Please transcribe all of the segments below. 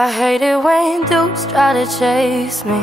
I hate it when dudes try to chase me.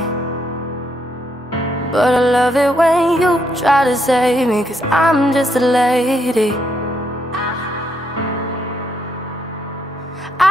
But I love it when you try to save me, cause I'm just a lady.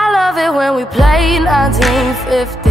I love it when we play 1950.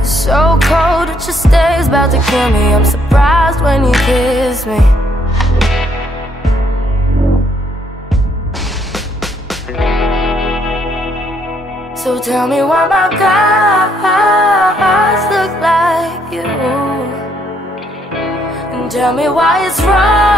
It's so cold, it just stays about to kill me. I'm surprised when you kiss me. So tell me why my guys look like you. And tell me why it's wrong.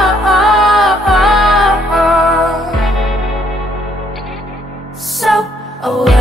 So away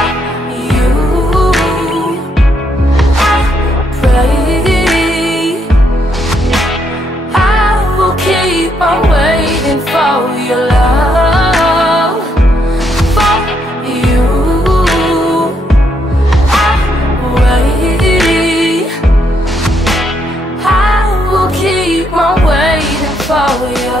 for you.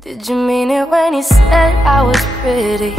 Did you mean it when you said I was pretty?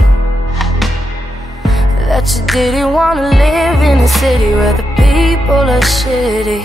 That you didn't wanna live in a city where the people are shitty.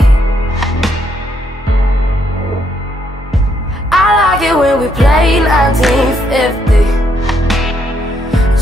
I like it when we play 1950.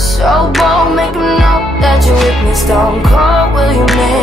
So bold, make them know that you're with me. Stone cold, will you miss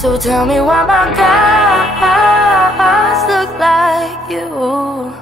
So tell me why my guys look like you.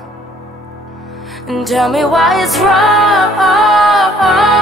And tell me why it's wrong